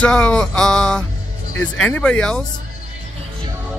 So, uh, is anybody else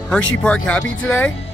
Hershey Park happy today?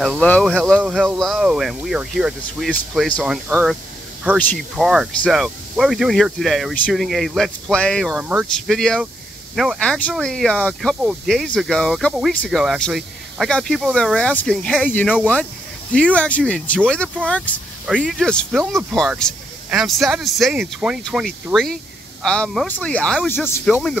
Hello, hello, hello, and we are here at the sweetest place on earth, Hershey Park. So, what are we doing here today? Are we shooting a Let's Play or a merch video? No, actually, a couple days ago, a couple weeks ago, actually, I got people that were asking, hey, you know what? Do you actually enjoy the parks, or you just film the parks? And I'm sad to say, in 2023, uh, mostly I was just filming the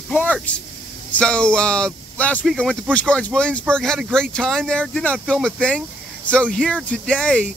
parks. So, uh, last week I went to Busch Gardens Williamsburg, had a great time there, did not film a thing. So here today,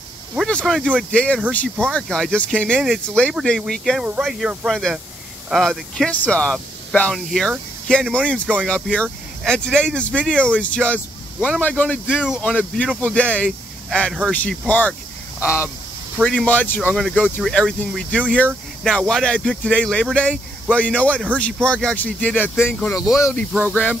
we're just going to do a day at Hershey Park. I just came in, it's Labor Day weekend. We're right here in front of the, uh, the KISS uh, fountain here. Candymonium's going up here. And today this video is just, what am I going to do on a beautiful day at Hershey Park? Um, pretty much, I'm going to go through everything we do here. Now, why did I pick today, Labor Day? Well, you know what? Hershey Park actually did a thing called a loyalty program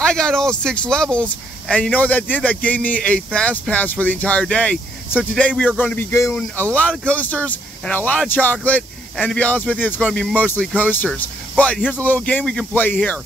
I got all six levels, and you know what that did? That gave me a fast pass for the entire day. So today we are going to be doing a lot of coasters and a lot of chocolate, and to be honest with you, it's going to be mostly coasters. But here's a little game we can play here.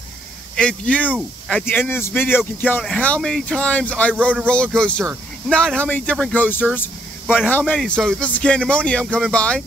If you, at the end of this video, can count how many times I rode a roller coaster, not how many different coasters, but how many. So this is Candymonium coming by,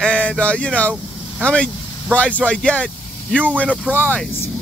and uh, you know, how many rides do I get? You win a prize.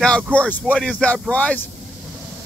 Now, of course, what is that prize?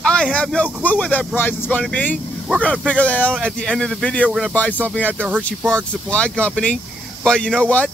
I have no clue what that prize is going to be. We're going to figure that out at the end of the video. We're going to buy something at the Hershey Park Supply Company. But you know what?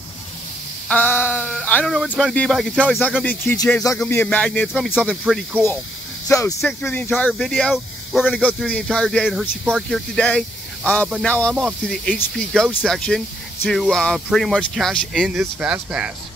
Uh, I don't know what it's going to be, but I can tell it's not going to be a keychain. It's not going to be a magnet. It's going to be something pretty cool. So stick through the entire video. We're going to go through the entire day at Hershey Park here today. Uh, but now I'm off to the HP Go section to uh, pretty much cash in this Fast Pass.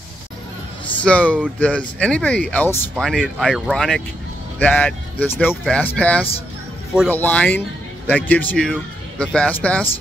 So does anybody else find it ironic that there's no fast pass for the line that gives you the fast pass?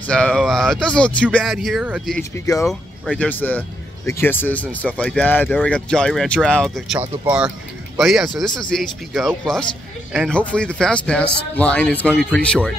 So uh, it doesn't look too bad here at the HP Go. Right there's the, the kisses and stuff like that. There we got the Jolly Rancher out, the chocolate bar. But yeah, so this is the HP Go Plus, and hopefully the fast pass line is going to be pretty short.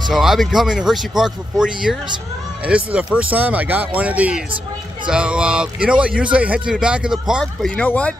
So I've been coming to Hershey Park for 40 years, and this is the first time I got one of these. So, uh, you know what? Usually I head to the back of the park, but you know what?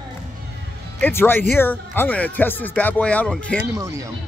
It's right here. I'm to test this bad boy out on Candymonium.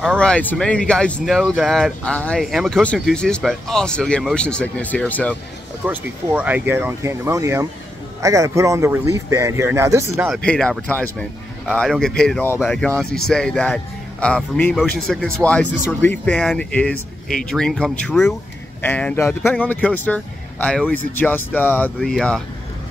All right, so many of you guys know that I am a coaster enthusiast, but also get motion sickness here. So, of course, before I get on Candymonium, I got to put on the relief band here. Now, this is not a paid advertisement. Uh, I don't get paid at all, but I can honestly say that uh, for me, motion sickness wise, this relief band is a dream come true. And uh, depending on the coaster, I always adjust uh, the uh,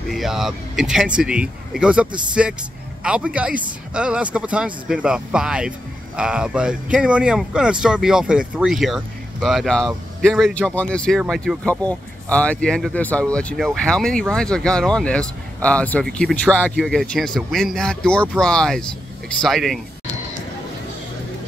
the uh, intensity. It goes up to six. Alpengeist, uh, last couple times it's been about five. Uh, but Candymonium, I'm gonna start me off at a three here. But uh, getting ready to jump on this here, might do a couple. Uh, at the end of this, I will let you know how many rides I've got on this. Uh, so if you're keeping track, you'll get a chance to win that door prize. Exciting.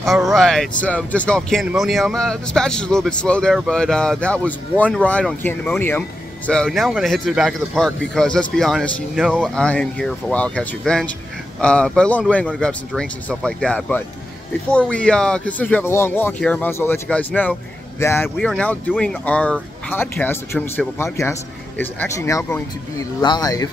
All right, so just off Candymonium. Uh, dispatch is a little bit slow there, but uh, that was one ride on Candymonium. So now I'm going to head to the back of the park because let's be honest, you know I am here for Wildcats Revenge. Uh, but along the way, I'm going to grab some drinks and stuff like that. But before we, because uh, since we have a long walk here, I might as well let you guys know that we are now doing our podcast, the Trimmed and Stapled podcast, is actually now going to be live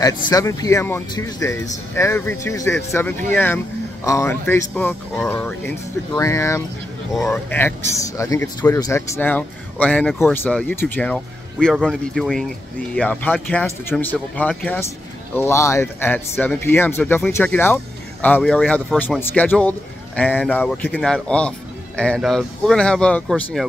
at 7 p.m. on Tuesdays. Every Tuesday at 7 p.m on Facebook or Instagram or X. I think it's Twitter's X now. And of course, uh, YouTube channel. We are going to be doing the uh, podcast, the Trim Civil podcast, live at 7 p.m. So definitely check it out. Uh, we already have the first one scheduled and uh, we're kicking that off. And uh, we're going to have, uh, of course, you know,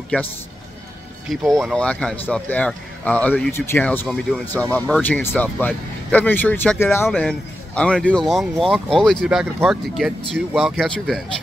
guests, people and all that kind of stuff there. other YouTube channels are going to be doing some merging and stuff. But definitely make sure you check that out and I'm going to do the long walk all the way to the back of the park to get to Wildcats Revenge.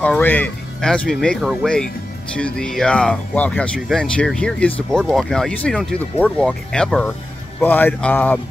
All right, as we make our way to the uh, Wildcats Revenge here, here is the boardwalk now. I usually don't do the boardwalk ever, but um,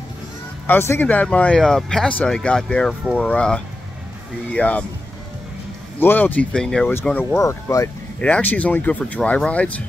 I was thinking that my uh, pass that I got there for uh, the um, loyalty thing there was going to work, but It actually is only good for dry rides.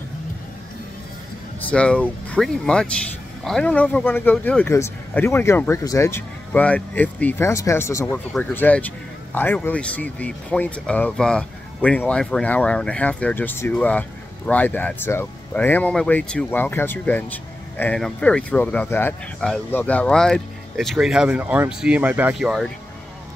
So pretty much, I don't know if I'm going to go do it because I do want to get on Breaker's Edge. But if the Fast Pass doesn't work for Breaker's Edge, I don't really see the point of uh, waiting in line for an hour, hour and a half there just to uh, ride that. So, but I am on my way to Wildcats Revenge, and I'm very thrilled about that. I love that ride. It's great having an RMC in my backyard.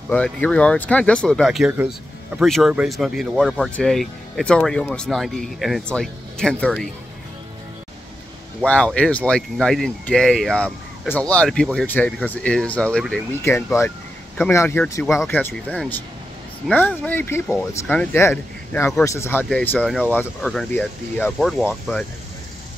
But here we are. It's kind of desolate back here because I'm pretty sure everybody's going to be in the water park today. It's already almost 90 and it's like 1030. Wow, it is like night and day. Um, there's a lot of people here today because it is uh, Labor Day weekend, but coming out here to Wildcats Revenge, not as many people. It's kind of dead. Now, of course, it's a hot day, so I know a lot are going to be at the uh, boardwalk, but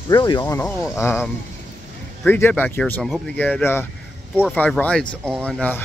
really, all in all, um, pretty dead back here, so I'm hoping to get uh, four or five rides on uh,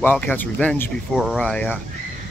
Wildcats Revenge before I uh,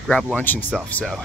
grab lunch and stuff. So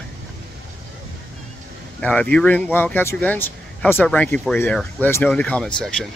now, have you ridden Wildcats Revenge? How's that ranking for you there? Let us know in the comments section.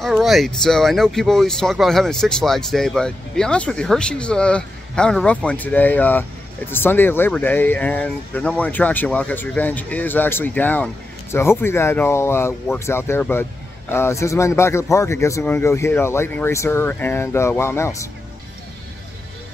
All right, so I know people always talk about having Six Flags Day, but to be honest with you, Hershey's uh, having a rough one today. Uh, it's a Sunday of Labor Day, and the number one attraction, Wildcats Revenge, is actually down. So hopefully that all uh, works out there. But uh, since I'm in the back of the park, I guess I'm going to go hit uh, Lightning Racer and uh, Wild Mouse.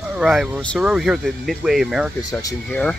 All right, well, so we're over here at the Midway America section here.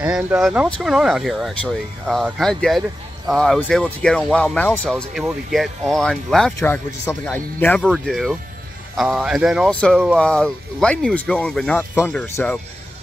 And uh, not what's going on out here, actually. Uh, kind of dead. I was able to get on Wild Mouse. I was able to get on Laugh Track, which is something I never do. Uh, and then also, uh, Lightning was going, but not Thunder. So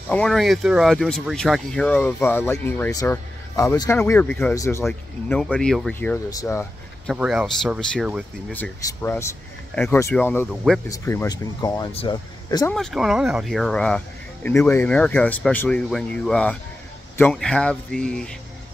I'm wondering if they're uh, doing some retracking here of Lightning Racer. but it's kind of weird because there's like nobody over here. There's temporary out of service here with the Music Express. And of course, we all know the whip has pretty much been gone. So there's not much going on out here in Midway America, especially when you don't have the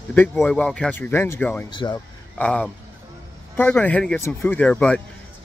the big boy Wildcats Revenge going. So um, probably going to head and get some food there. But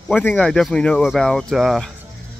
one thing I definitely know about uh,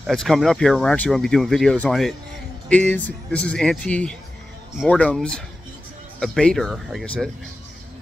that's coming up here, and we're actually going to be doing videos on it, is this is Ante Mortem's Abater, I guess it.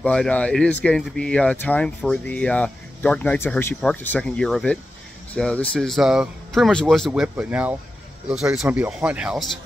But uh, it is getting to be uh, time for the uh, Dark Nights at Hershey Park, the second year of it. So this is uh, pretty much it was the whip, but now it looks like it's going to be a haunt house.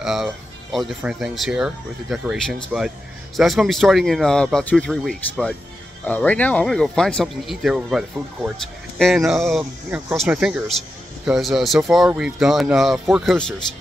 Uh, all the different things here with the decorations. But so that's going to be starting in about two or three weeks. But right now, I'm going to go find something to eat there over by the food court and um, you know, cross my fingers because uh, so far we've done uh, four coasters.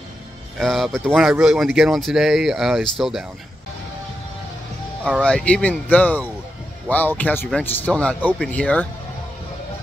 Uh, but the one I really wanted to get on today uh, is still down. All right, even though Wildcats Revenge is still not open here,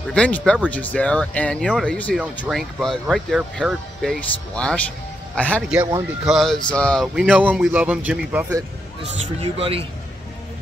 Revenge Beverage is there, and you know what? I usually don't drink, but right there, Parrot Bay Splash I had to get one because uh, we know him, we love him, Jimmy Buffett. This is for you, buddy.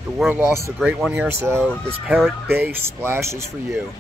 The world lost a great one here, so this Parrot Bay Splash is for you.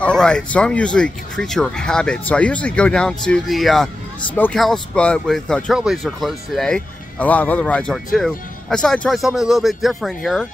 All right, so I'm usually a creature of habit. So I usually go down to the uh, smokehouse, but with uh, Trailblazer closed today, a lot of other rides are too. I decided to try something a little bit different here,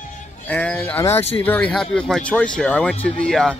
and I'm actually very happy with my choice here. I went to the, uh,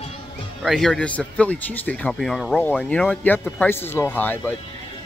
right here, this the Philly Cheesesteak Company on a roll, and you know what, yep, the price is a little high, but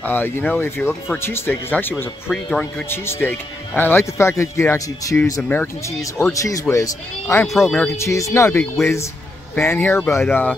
uh, you know, if you're looking for a cheesesteak, it actually was a pretty darn good cheesesteak. I like the fact that you can actually choose American cheese or Cheez Whiz. I am pro American cheese, not a big whiz fan here, but uh,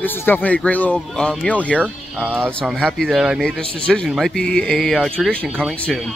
this is definitely a great little uh, meal here. Uh, so I'm happy that I made this decision. Might be a uh, tradition coming soon.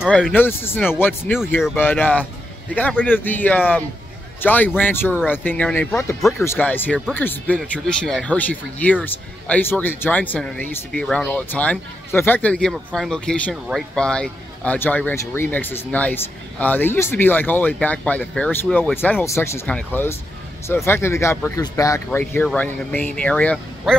All right, we know this isn't a what's new here, but uh, they got rid of the um, Jolly Rancher uh, thing there, and they brought the Brickers guys here. Brickers has been a tradition at Hershey for years. I used to work at the Giant Center, and they used to be around all the time. So the fact that they gave them a prime location right by uh, Jolly Rancher Remix is nice. Uh, they used to be like all the way back by the Ferris wheel, which that whole section is kind of closed. So the fact that they got Brickers back right here, right in the main area, right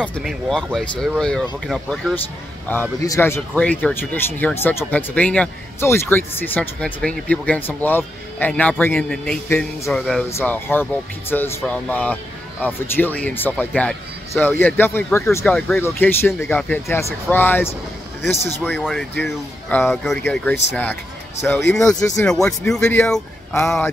off the main walkway, so they really are hooking up Brickers. Uh, but these guys are great. They're a tradition here in central Pennsylvania. It's always great to see central Pennsylvania people getting some love and not bringing the Nathan's or those uh, horrible pizzas from uh, uh, Fragile and stuff like that. So yeah, definitely Brickers got a great location. They got fantastic fries. This is what you want to do, uh, go to get a great snack. So even though this isn't a what's new video, uh, I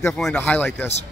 definitely wanted to highlight this.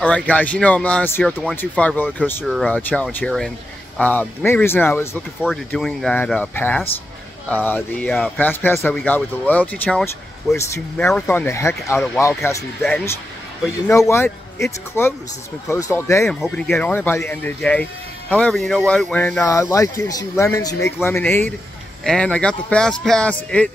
All right, guys, you know I'm honest here at the 125 Roller Coaster uh, Challenge here, and uh, the main reason I was looking forward to doing that uh, pass, uh, the uh, Fast Pass that we got with the Loyalty Challenge, was to marathon the heck out of Wildcats Revenge. But you know what? It's closed. It's been closed all day. I'm hoping to get on it by the end of the day. However, you know what? When uh, life gives you lemons, you make lemonade. And I got the Fast Pass. It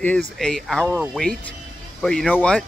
is a hour wait But you know what?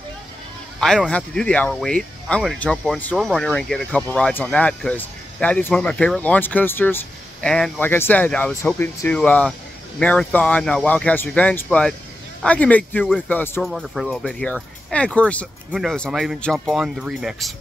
I don't have to do the hour wait. I'm going to jump on Storm Runner and get a couple rides on that because that is one of my favorite launch coasters. And like I said, I was hoping to uh, marathon uh, Wildcats Revenge, but I can make do with uh, Storm Runner for a little bit here. And of course, who knows, I might even jump on the remix.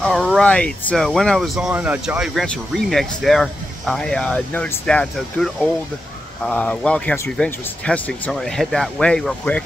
All right, so when I was on uh, Jolly Rancher Remix there, I uh, noticed that a good old uh, Wildcats Revenge was testing, so I'm going to head that way real quick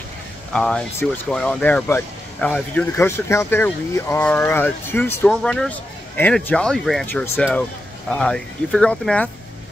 and see what's going on there. But uh, if you're doing the coaster count there, we are uh, two Storm Runners and a Jolly Rancher. So uh, you figure out the math.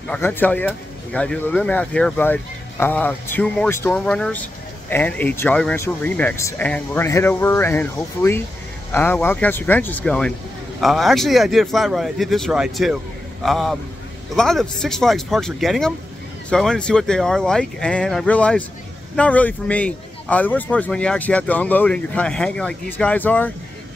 I'm not going to tell you. We got to do a little bit of math here, but uh, two more Storm Runners and a Jolly Rancher remix. And we're going to head over and hopefully uh, Wildcats Revenge is going. Uh, actually, I did a flat ride. I did this ride too. Um, a lot of Six Flags parks are getting them. So I wanted to see what they are like. And I realized, not really for me. Uh, the worst part is when you actually have to unload and you're kind of hanging like these guys are.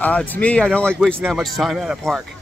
Uh, to me, I don't like wasting that much time at a park.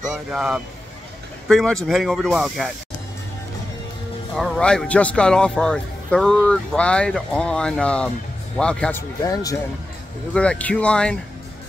But um, pretty much I'm heading over to Wildcat. All right, we just got off our third ride on um, Wildcats Revenge. And if you look at that queue line,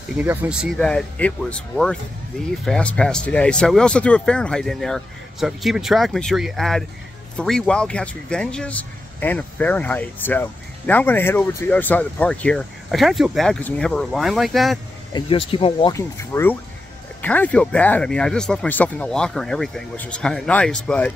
you can definitely see that it was worth the Fast Pass today. So we also threw a Fahrenheit in there. So if you're keeping track, make sure you add three Wildcats Revenges and a Fahrenheit. So now I'm going to head over to the other side of the park here. I kind of feel bad because when you have a line like that and you just keep on walking through, I kind of feel bad. I mean, I just left myself in the locker and everything, which was kind of nice. But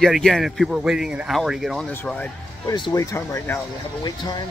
yet again, if people are waiting an hour to get on this ride, what is the wait time right now? Do they have a wait time?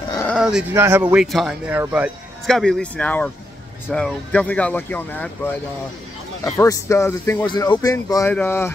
Uh, they do not have a wait time there, but it's got to be at least an hour. So definitely got lucky on that. But uh, at first, uh, the thing wasn't open, but uh,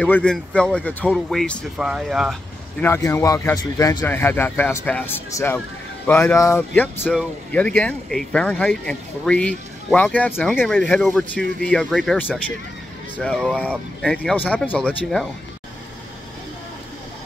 it would have been felt like a total waste if I uh, did not get a Wildcats Revenge and I had that fast pass. So, but uh, yep. So yet again, a Fahrenheit and three Wildcats. Now I'm getting ready to head over to the uh, Great Bear section. So um, anything else happens, I'll let you know.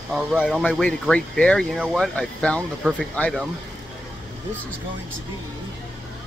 All right, on my way to Great Bear, you know what? I found the perfect item. This is going to be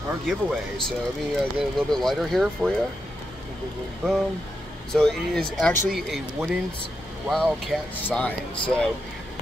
our giveaway. So let me uh, get a little bit lighter here for you. Boom, boom, boom. So it is actually a wooden Wildcat sign. So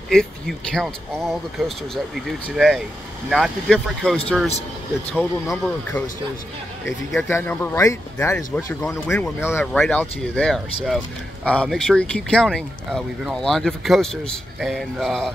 if you count all the coasters that we do today, not the different coasters, the total number of coasters, if you get that number right, that is what you're going to win. We'll mail that right out to you there. So uh, make sure you keep counting. Uh, we've been on a lot of different coasters and uh,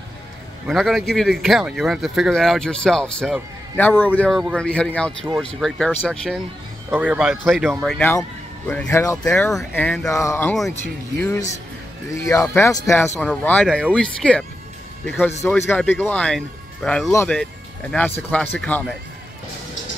we're not going to give you the count. You're going to have to figure that out yourself. So now we're over there. We're going to be heading out towards the Great Bear section over here by the Play Dome right now. We're going to head out there and uh, I'm going to use the uh, Fast Pass on a ride I always skip because it's always got a big line, but I love it, and that's the Classic Comet.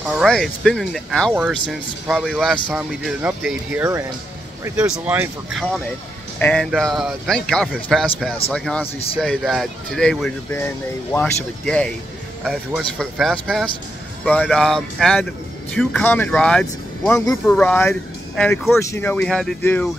All right, it's been an hour since probably last time we did an update here, and right there's the line for Comet. And uh, thank God for this Fast Pass. I can honestly say that today would have been a wash of a day uh, if it wasn't for the Fast Pass. But um, add two Comet rides, one Looper ride, and of course, you know, we had to do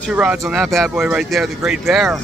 two rides on that bad boy right there, the Great Bear.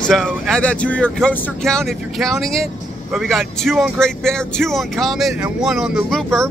So add that to your coaster count if you're counting it. But we got two on Great Bear, two on Comet, and one on the Looper.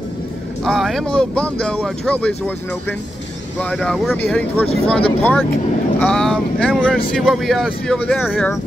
Uh, I am a little bummed though, uh, Trailblazer wasn't open. But uh, we're gonna be heading towards the front of the park. Um, and we're gonna see what we uh, see over there here.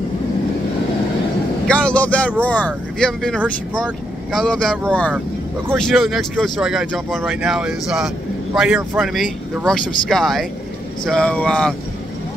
Gotta love that roar. If you haven't been to Hershey Park, gotta love that roar. Of course, you know the next coaster I gotta jump on right now is uh, right here in front of me, the Rush of Sky. So uh,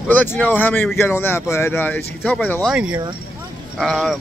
we'll let you know how many we get on that. But uh, as you can tell by the line here, uh,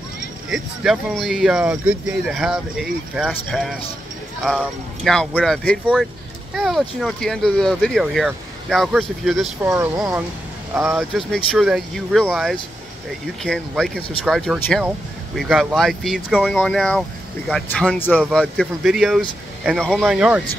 it's definitely a good day to have a fast pass. Um, now, would I have paid for it? Yeah, I'll let you know at the end of the video here. Now, of course, if you're this far along, uh, just make sure that you realize that you can like and subscribe to our channel. We've got live feeds going on now. We've got tons of uh, different videos and the whole nine yards.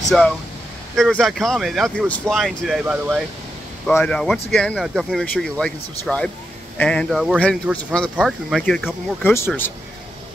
So there goes that Comet. That thing was flying today, by the way. But uh, once again, uh, definitely make sure you like and subscribe. And uh, we're heading towards the front of the park. We might get a couple more coasters.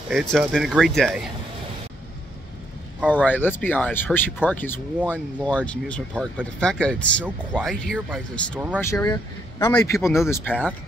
It's uh, been a great day. All right, let's be honest. Hershey Park is one large amusement park, but the fact that it's so quiet here by the Storm Rush area, not many people know this path,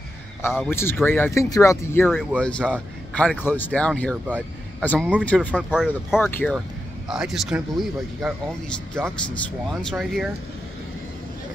uh, which is great. I think throughout the year it was uh, kind of closed down here, but as I'm moving to the front part of the park here, I just couldn't believe like you got all these ducks and swans right here,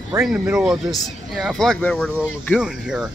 right in the middle of this, yeah, for lack of a better word, a little lagoon here.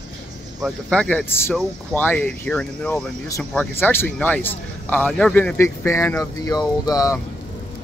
but the fact that it's so quiet here in the middle of an amusement park, it's actually nice. Uh, never been a big fan of the old, uh,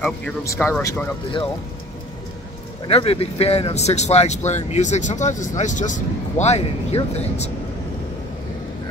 oh, here comes Sky Rush going up the hill. I've never been a big fan of Six Flags blaring music. Sometimes it's nice just to be quiet and hear things.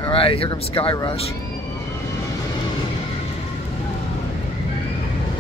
All right, here comes Sky Rush.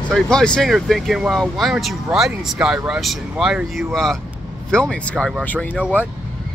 So you're probably sitting there thinking, well, why aren't you riding Sky Rush and why are you uh, filming Sky Rush? Well, you know what?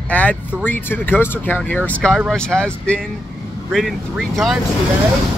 Add three to the coaster count here. Sky Rush has been ridden three times today.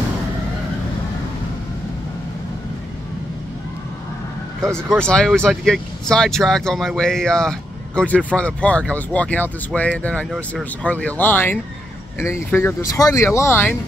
Because of course I always like to get sidetracked on my way uh, go to the front of the park. I was walking out this way and then I noticed there's hardly a line. And then you figure there's hardly a line,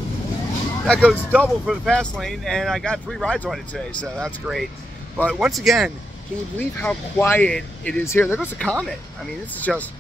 that goes double for the fast lane and I got three rides on it today, so that's great. But once again, can you believe how quiet it is here? There goes the Comet. I mean, this is just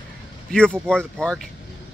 beautiful part of the park.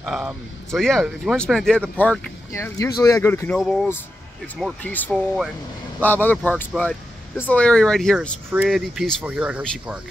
Um, so yeah, if you want to spend a day at the park, you know, usually I go to Knoebels. It's more peaceful and a lot of other parks, but this little area right here is pretty peaceful here at Hershey Park.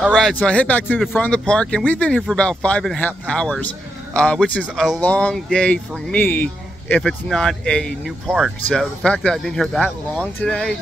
All right, so I head back to the front of the park and we've been here for about five and a half hours, uh, which is a long day for me if it's not a new park. So the fact that I've been here that long today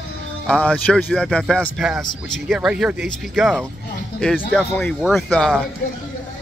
uh, shows you that that Fast Pass, which you can get right here at the HP Go, is definitely worth uh,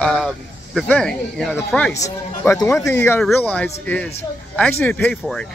uh, the thing, you know, the price. But the one thing you got to realize is I actually didn't pay for it.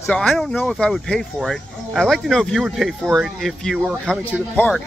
So I don't know if I would pay for it. I'd like to know if you would pay for it if you were coming to the park.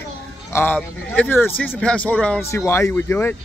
Um, if you're a season pass holder, I don't see why you would do it.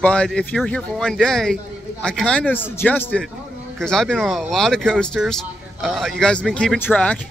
But if you're here for one day, I kind of suggest it because I've been on a lot of coasters. Uh, you guys have been keeping track.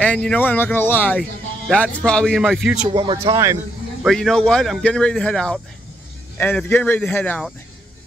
And you know what? I'm not going to lie. That's probably in my future one more time. But you know what? I'm getting ready to head out. And if you're getting ready to head out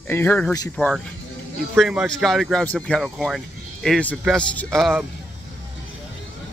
and you're here at Hershey Park, you pretty much got to grab some kettle corn. It is the best uh,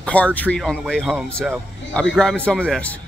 car treat on the way home. So I'll be grabbing some of this.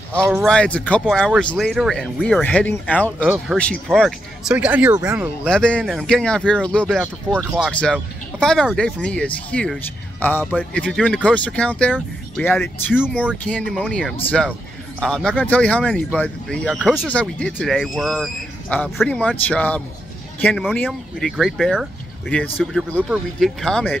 All right, it's a couple hours later and we are heading out of Hershey Park. So we got here around 11 and I'm getting out of here a little bit after four o'clock. So a five hour day for me is huge. Uh, but if you're doing the coaster count there, we added two more Candymoniums. So uh, I'm not gonna tell you how many, but the uh, coasters that we did today were uh, pretty much um, Candymonium, we did Great Bear, we did Super Duper Looper, we did Comet,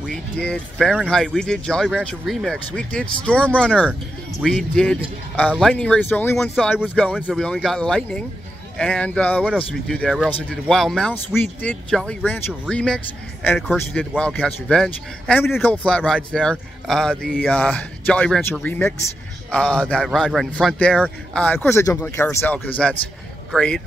we did Fahrenheit, we did Jolly Rancher Remix, we did Storm Runner, we did uh, Lightning Racer, only one side was going, so we only got Lightning. And uh, what else did we do there? We also did Wild Mouse, we did Jolly Rancher Remix, and of course we did Wildcats Revenge, and we did a couple flat rides there. Uh, the uh, Jolly Rancher Remix, uh, that ride right in front there. Uh, of course I jumped on the carousel because that's great.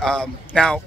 Um, now,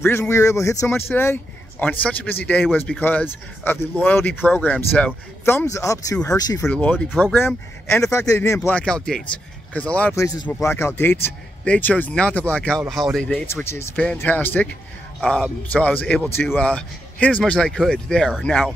reason we were able to hit so much today, on such a busy day was because of the loyalty program. So thumbs up to Hershey for the loyalty program and the fact that they didn't black out dates because a lot of places will black out dates. They chose not to black out holiday dates, which is fantastic. Um, so I was able to uh, hit as much as I could there. Now,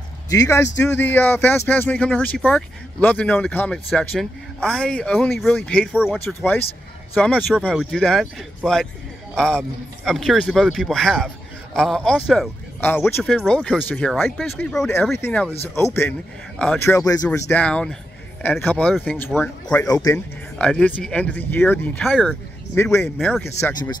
do you guys do the uh, Fast Pass when you come to Hershey Park? Love to know in the comment section. I only really paid for it once or twice, so I'm not sure if I would do that, but um, I'm curious if other people have. Uh, also, uh, what's your favorite roller coaster here? I basically rode everything that was open. Uh, Trailblazer was down and a couple other things weren't quite open. Uh, it is the end of the year. The entire Midway America section was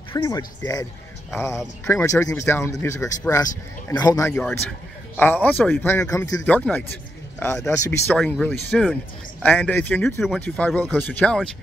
pretty much dead. Uh, pretty much everything was down the Musical Express and the whole nine yards. Uh, also, are you planning on coming to the Dark Night? that should be starting really soon. And if you're new to the 125 Roller Coaster Challenge,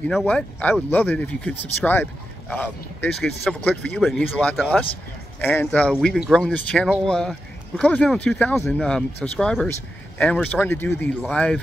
you know what? I would love it if you could subscribe. Um, basically, it's a simple click for you, but it means a lot to us and uh, we've been growing this channel. Uh, we're closing in on 2,000 um, subscribers, and we're starting to do the live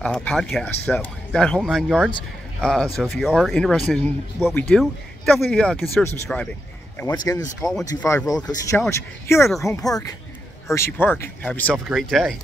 uh, podcast. So that whole nine yards. Uh, so if you are interested in what we do, definitely uh, consider subscribing. And once again, this is Paul 125 Roller Coaster Challenge here at our home park, Hershey Park. Have yourself a great day.